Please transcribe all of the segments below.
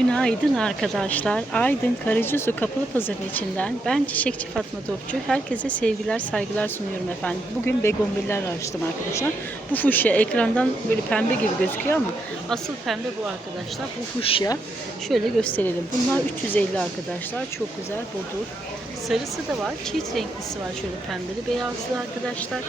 Günaydın arkadaşlar. Aydın Karacısu Kapalı Pazarı içinden ben Çiçekçi Fatma Topçu. Herkese sevgiler, saygılar sunuyorum efendim. Bugün begonviller açtım arkadaşlar. Bu fuşya ekrandan böyle pembe gibi gözüküyor ama asıl pembe bu arkadaşlar. Bu fuşya. Şöyle gösterelim. Bunlar 350 arkadaşlar. Çok güzel bodur. Sarısı da var. Çift renklisi var. Şöyle pembeli, beyazlı arkadaşlar.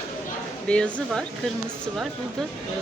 Beyazı var, kırmızısı var. Burada e,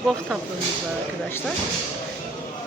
bu bof taplarımız var arkadaşlar.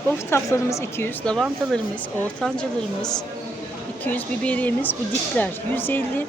Bof taplarımız 200, lavantalarımız, ortancalarımız 200, biberiyemiz, bu dikler 150.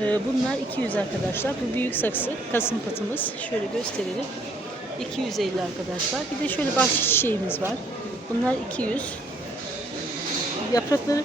Ee, bunlar 200 arkadaşlar. Bu büyük saksı, kasım patımız. Şöyle gösterelim. 250 arkadaşlar. Bir de şöyle bahçe çiçeğimiz var. Bunlar 200. Yaprakları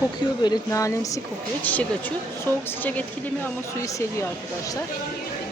kokuyor böyle nanemsi kokuyor. Çiçek açıyor. Soğuk sıcak etkilemiyor ama suyu seviyor arkadaşlar.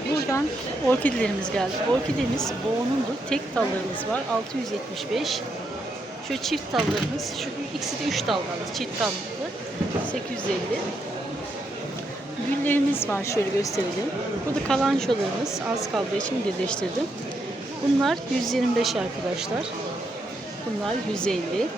Buradan orkidelerimiz geldi. Orkidemiz boğunundu. Tek dallarımız var. 675. Şu çift dallarımız. Şu ikisi de 3 dallı. Çift dallı. 850. Güllerimiz var. Şöyle gösterelim. Burada kalançolarımız az kaldığı için birleştirdim. Bunlar 125 arkadaşlar. Bunlar 150.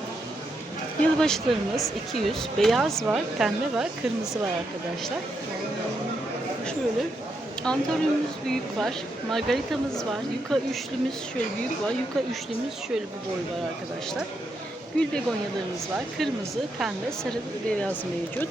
Yılbaşılarımız 200. Beyaz var, pembe var, kırmızı var arkadaşlar. Şöyle. Antaryumuz büyük var. Margaritamız var. Yuka üçlümüz şöyle büyük var. Yuka üçlümüz şöyle bu boy var arkadaşlar. Gül begonyalarımız var. Kırmızı, pembe, sarı ve beyaz mevcut.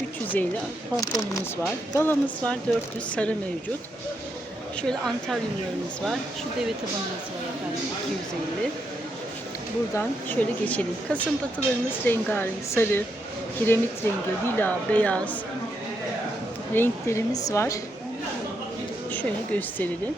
350 pomponumuz var. Galamız var. 400 sarı mevcut. Şöyle antaryumlarımız var. Şu deve tabanımız var efendim 250. Buradan şöyle geçelim. Kasım patılarımız rengarenk, sarı, kiremit rengi, lila, beyaz renklerimiz var. Şöyle gösterelim.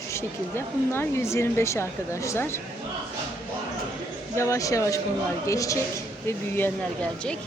Şu şekilde. Bunlar 125 arkadaşlar. Yavaş yavaş bunlar geçecek ve büyüyenler gelecek.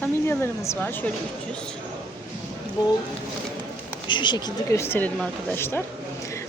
Kamilyalarımız var. Şöyle 300. Bol şu şekilde gösterelim arkadaşlar.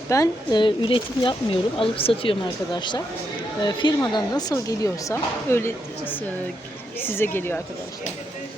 Ben e, üretim yapmıyorum. Alıp satıyorum arkadaşlar. E, firmadan nasıl geliyorsa öyle e, size geliyor arkadaşlar.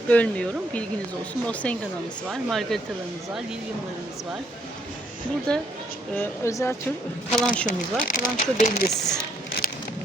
Bölmüyorum. Bilginiz olsun. Mosengana'mız var. Margaritalarımız var. Lilyumlarımız var. Burada e, özel tür kalançomuz var. Kalanço bellis.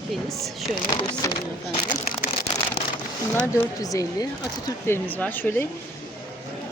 Bellis. Şöyle göstereyim efendim. Bunlar 450. Atatürklerimiz var. Şöyle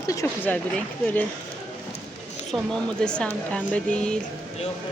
bu da çok güzel bir renk. Böyle somon mu desem pembe değil.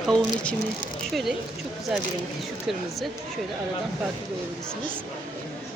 Kavun içimi. Şöyle çok güzel bir renk. Şu kırmızı. Şöyle aradan farklı görebilirsiniz.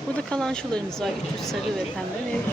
Burada kalan şularımız var. 300 sarı ve pembe mevcut.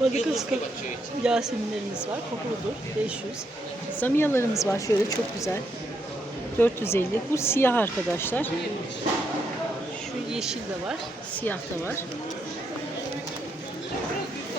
Burada kıskı yaseminlerimiz var. Kokuludur. 500. Zamiyalarımız var. Şöyle çok güzel. 450. Bu siyah arkadaşlar. Şu yeşil de var. Siyah da var.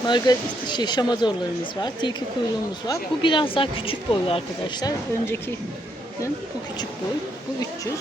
Margarit şey şamadorlarımız var. Tilki kuyruğumuz var. Bu biraz daha küçük boylu arkadaşlar. Öncekinin bu küçük boy. Bu 300.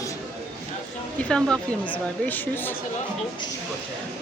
Difen bafyamız var 500.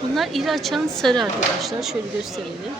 Bunlar iri açan sarı arkadaşlar. Şöyle gösterelim.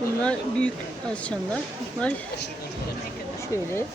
Bunlar büyük açanlar. Bunlar şöyle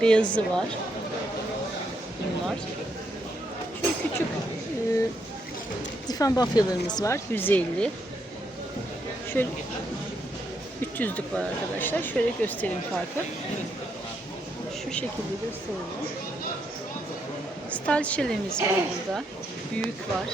beyazı var. Bunlar. Şöyle küçük e, difen bafyalarımız var. 150. Şöyle 300'lük var arkadaşlar. Şöyle göstereyim farkı. Şu şekilde gösterelim. Stal şişelerimiz var burada. Büyük var.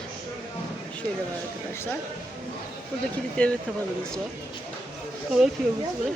Şöyle var arkadaşlar. Buradaki bir deve tabanımız var. Kalafiyomuz var.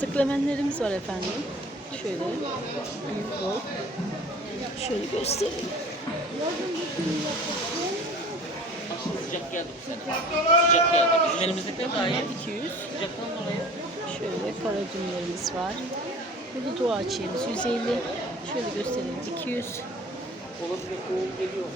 Sıklamenlerimiz var efendim. Şöyle büyük bol. Şöyle göstereyim. Sıcak geldi bu sene. Sıcak geldi. Bizim elimizdekiler daha iyi. 200. Sıcaktan dolayı. Şöyle karacımlarımız var. Burada dua çiğimiz 150. Şöyle gösterelim 200. Geliyor.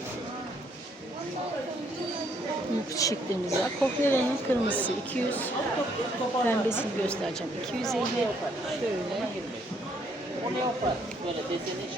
Büyük çiçeklerimiz var. Kohleranın kırmızısı 200. Pembesini göstereceğim 250. Şöyle.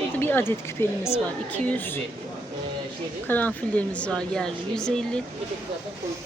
Burada bir adet küpelimiz var 200. gibi. Ee, şeyli. Karanfillerimiz var yerli 150. Bir de zaten koyup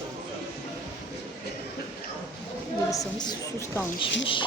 Yıldızımız susuz kalmışmış.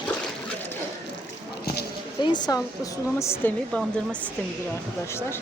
En sağlıklı sulama sistemi bandırma sistemidir arkadaşlar.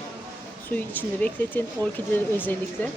Suyu içinde bekletin. Orkideleri özellikle.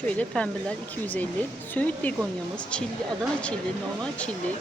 Şöyle pembeler 250. Söğüt begonyamız, çilli, Adana çilli, normal çilli,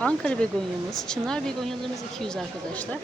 Ankara begonyamız, çınar begonyalarımız 200 arkadaşlar.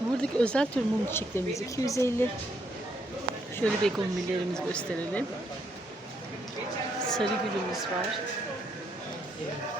Buradaki özel tür mum çiçeklerimiz 250. Şöyle begonvillerimizi gösterelim. Sarı gülümüz var.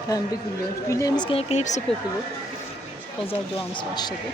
Pembe güllü. Güllerimiz genellikle hepsi kokulu. Pazar doğamız başladı.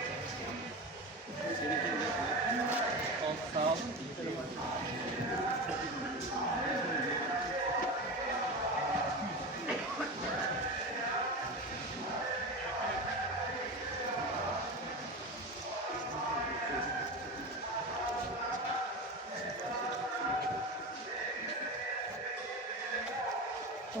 Sağ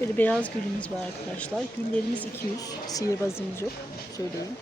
Şöyle beyaz gülümüz var arkadaşlar. Güllerimiz 200. Sihirbazımız yok. Söyleyeyim.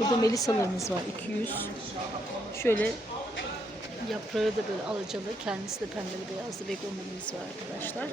Burada melisalarımız var 200. Şöyle Yaprağı da böyle alacalı, kendisi de pembeli beyazlı begonimiz var arkadaşlar.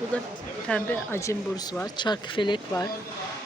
Burada pembe acemburs var, çarkıfelek var,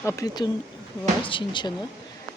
apritun var, çin çanı.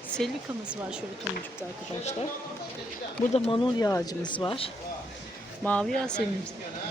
Selikamız var şöyle tomurcukta arkadaşlar. Burada manolya ağacımız var. Mavi yasemin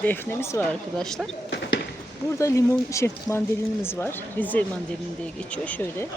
defnemiz var arkadaşlar. Burada limon şey mandalinimiz var. Rize mandalini diye geçiyor şöyle.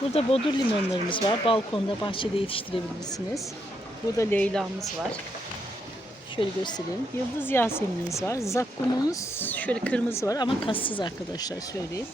Burada bodur limonlarımız var. Balkonda, bahçede yetiştirebilirsiniz. Burada Leyla'mız var. Şöyle göstereyim. Yıldız Yasemin'imiz var. Zakkumumuz şöyle kırmızı var ama kassız arkadaşlar söyleyeyim.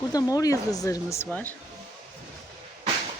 Burada mor yıldızlarımız var.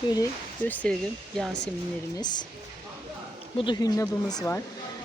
Böyle gösterelim Yaseminlerimiz. Bu da hünnabımız var.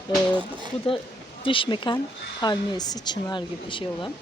Ee, bu da dış mekan palmiyesi, çınar gibi bir şey olan.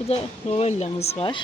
Bu da rovellamız var.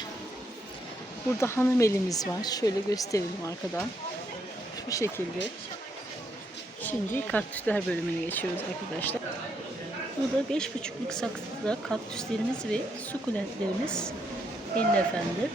Burada hanım elimiz var. Şöyle gösterelim arkadan. Şu şekilde. Şimdi kaktüsler bölümüne geçiyoruz arkadaşlar. Burada 5,5'luk saksıda kaktüslerimiz ve sukulentlerimiz 50 efendim.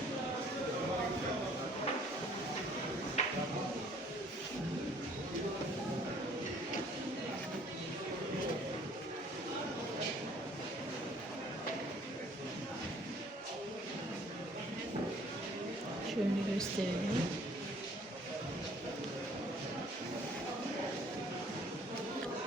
Gösterelim.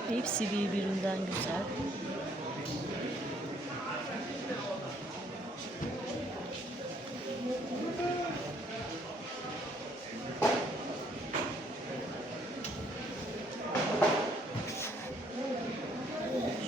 Hepsi birbirinden güzel.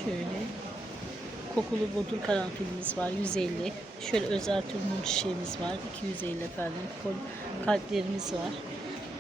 Şöyle kokulu bodur karanfilimiz var 150. Şöyle özel tür mum çiçeğimiz var 250 efendim. Kol kalplerimiz var.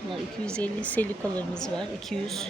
Bunlar 250. Selikolarımız var 200.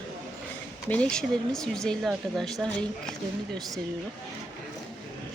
Menekşelerimiz 150 arkadaşlar. Renklerini gösteriyorum.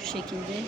Şu şekilde.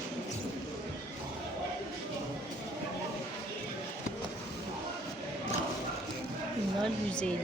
Bunlar 150.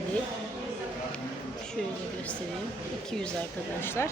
Şöyle göstereyim. 200 arkadaşlar.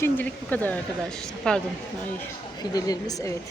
Şimdilik bu kadar arkadaşlar. Pardon. Ay, fidelerimiz evet.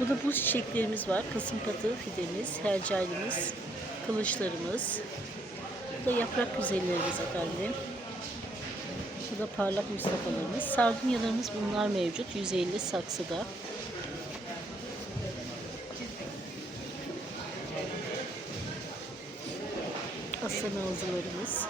Bu da buz çiçeklerimiz var. Kasımpatı fidemiz, hercalimiz, kılıçlarımız. Bu da yaprak güzellerimiz efendim. Bu da parlak Mustafa'larımız. Sardunyalarımız bunlar mevcut. 150 saksıda. Aslan ağızlarımız.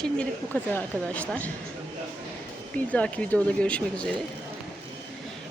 Şimdilik bu kadar arkadaşlar. Bir dahaki videoda görüşmek üzere.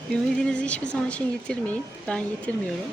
Ümidinizi hiçbir zaman için yitirmeyin. Ben yitirmiyorum.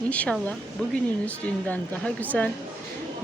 İnşallah bugününüz dünden daha güzel,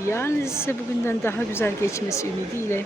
yarın ise bugünden daha güzel geçmesi ümidiyle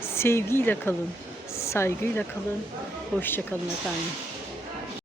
sevgiyle kalın, saygıyla kalın, hoşça kalın efendim.